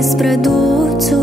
vezi prăduțul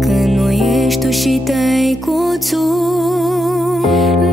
Când nu ești tu și tăicuțul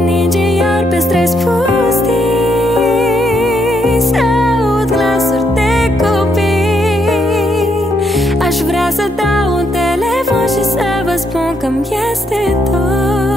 nici iar pe stres pustii Să aud glasuri de copii. Aș vrea să dau un telefon și să vă spun că-mi este dor.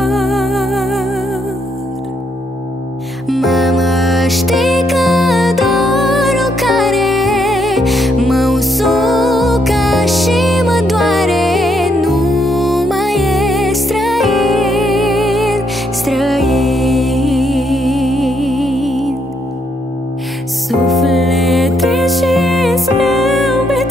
Mama, știi că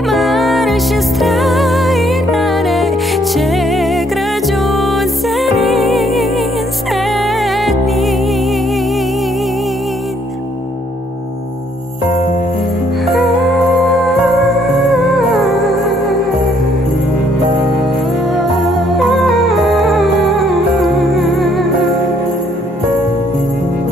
mare și străin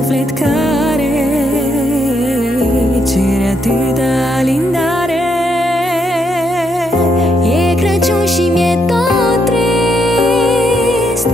suflet care cere atâta alindare da E Crăciun și mi-e tot trist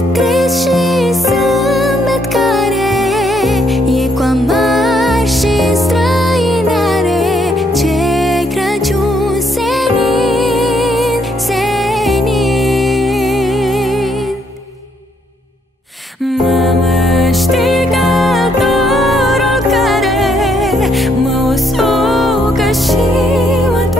me